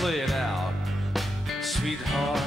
play it out, sweetheart.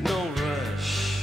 No rush,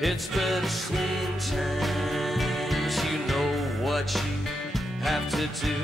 it's between times. You know what you have to do.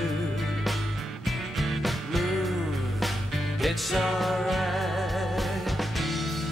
Move, it's alright.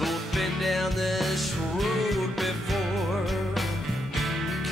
Both been down this road before.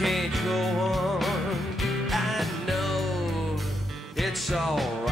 Can't go on. I know it's alright.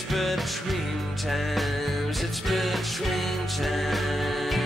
It's between times, it's between times,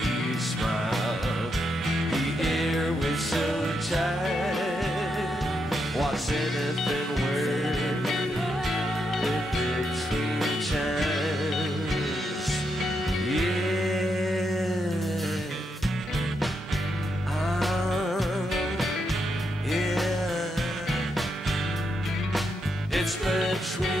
Between.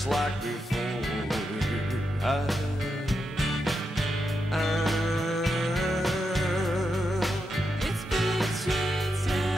Just like before. Ah.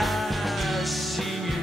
I see you